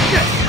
like this!